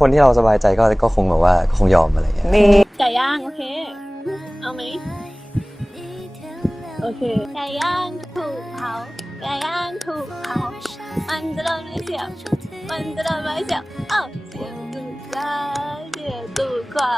คนที่เราสบายใจก็ก็คงแบบว่าก็คงยอมอะไรอย่างเงี้ยนี่ไก่ย่างโอเค เอาไหมโอเคไก่ย่างถูกเผาไก่ย่างถูกเผามันจะโดนไม่เสียบมันจะโดนไม่เสียบเอ้าเสียบตูดซ้ายเสียบตูดขวา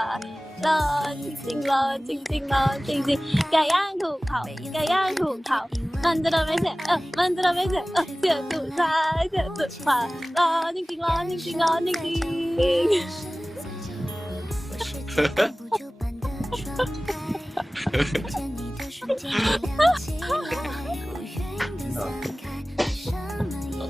รอจริงๆรอจริงๆรอจริงๆไก่ย่างถูกเผาไก่ย่างถูกเผามันจะโดนไม่เสียเออมันจะโดนไม่เสียเออเสียบตูดซ้ายเสียบตูดขวารอจริงๆรอจริงๆรอจริงๆ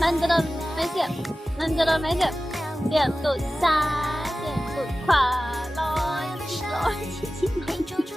มันจะโดนไม่เสีย มันจะโดนไม่เสียบเสียบตูดซ้ายเสียบตูดขวาร้อนจริงๆร้อนจริงจริง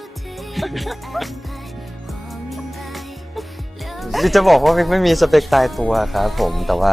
ที่จะบอกว่าไม่ไม่มีสเปคตายตัวครับผมแต่ว่า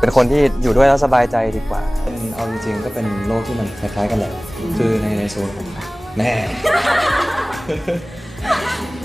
เป็นคนที่อยู่ด้วยแล้วสบายใจดีกว่าเป็นเอาจริงๆก็เป็นโลกที่มันคล้ายๆกันแหละ คือในในโซนของแน่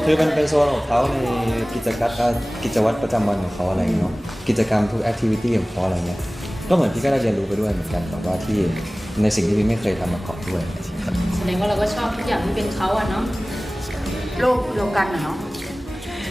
คือมันเป็นโซนของเขาในกิจกรรมกิจวัตรประจำวันของเขาอะไรเงี้ยเนาะกิจกรรมทุกแอคทิวิตี้ของเขาอะไรเงี้ย ก็เหมือนพี่ก็ได้เรียนรู้ไปด้วยเหมือนกันแบบว่าที่ในสิ่งที่พี่ไม่เคยทำมาก่อนด้วยแสดงว่าเราก็ชอบทุกอย่างที่เป็นเขาอะเนาะโลกเดียวกันอะเนาะ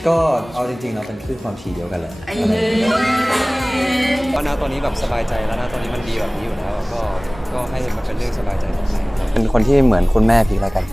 ก็เอาจริงๆเราเป็นคลื่นความถี่เดียวกันแหละไอ้อะไรเอ้อย่างเงี้ยยก็นะตอนนี้แบบสบายใจแล้วนะตอนนี้มันดีแบบนี้อยู่แล้วก็ก็ให้มันเป็นเรื่องสบายใจต่อไปเป็นคนที่เหมือนคุณแม่พีแล้วกัน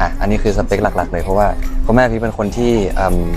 อะอันนี้คือสเปคหลักๆเลยเพราะว่าคุณแม่พีเป็นคนที่อืม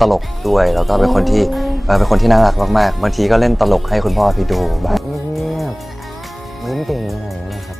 ตลกด้วย แล้วก็เป็นคนที่เอ่อเป็นคนที่น่ารักมากๆบางทีก็เล่นตลกให้คุณพ่อพีดูบ้างเงียบๆยิ้มเก่งอะไรอย่างเงี้ยนะครับ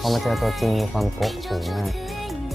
พอมาเจอตัวจริงมีความโก๊ะสูงมาก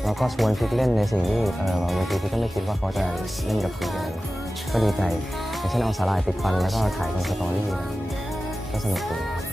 แล้วก็ชวนพิกเล่นในสิ่งที่เออบางทีพิกก็ไม่คิดว่าเขาจะเล่นกับพิกอะไรก็ดีใจอย่างเช่นเอาสาหร่ายติดฟันแล้วก็ถ่ายเป็นสตอรี่อะไรอย่างเงี้ยก็สนุกดีครับ